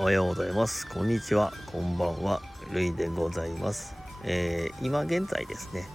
おはようございます。こんにちは。こんばんは。るいでございます、えー今現在ですね。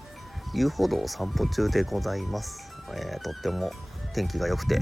遊歩道を散歩中でございます、えーとっても天気が良くて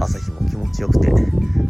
朝日も気持ちよくて、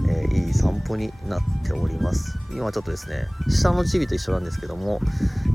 えーいい散歩になっております。今ちょっとですね下のチビと一緒なんですけども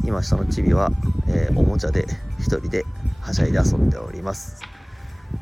今下のチビは、えおもちゃで一人ではしゃいで遊んでおります。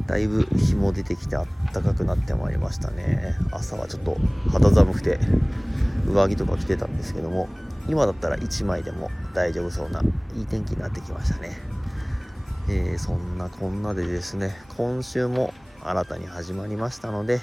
だいぶ日も出てきてあったかくなってまいりましたね。朝はちょっと肌寒くて上着とか着てたんですけども今だったら1枚でも大丈夫そうないい天気になってきましたね、えーそんなこんなでですね今週も新たに始まりましたので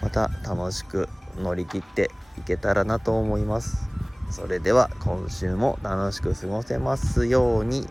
また楽しく乗り切っていけたらなと思います。それでは今週も楽しく過ごせますように。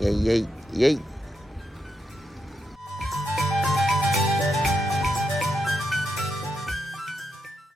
イエイイエイイエイ。